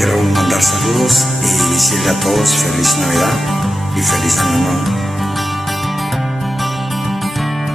quiero mandar saludos y decirle a todos feliz Navidad y feliz Año Nuevo.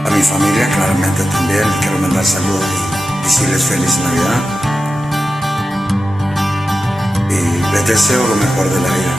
A mi familia claramente también quiero mandar saludos y decirles feliz Navidad. Y les deseo lo mejor de la vida.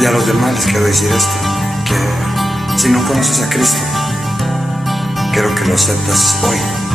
Y a los demás les quiero decir esto, que si no conoces a Cristo, quiero que lo aceptes hoy.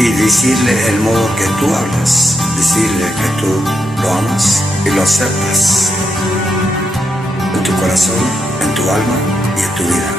Y decirle el modo que tú hablas, decirle que tú lo amas y lo aceptas en tu corazón, en tu alma y en tu vida.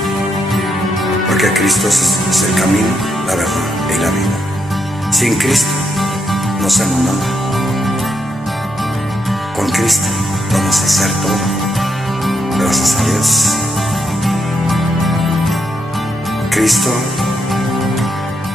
Porque Cristo es, el camino, la verdad y la vida. Sin Cristo no somos nada. Con Cristo vamos a hacer todo. Gracias a Dios. Cristo,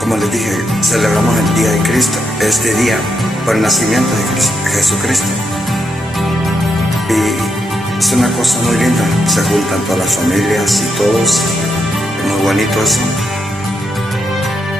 como les dije, celebramos el día de Cristo, este día por el nacimiento de Jesucristo. Y es una cosa muy linda, se juntan todas las familias y todos, es muy bonito eso.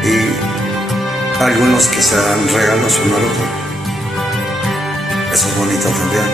Y algunos que se dan regalos uno al otro. Eso es bonito también.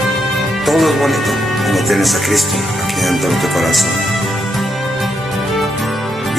Todo es bonito cuando tienes a Cristo aquí dentro de tu corazón.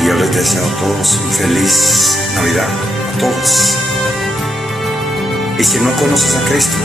Y yo les deseo a todos un feliz Navidad, a todos. Y si no conoces a Cristo,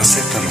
acéptalo.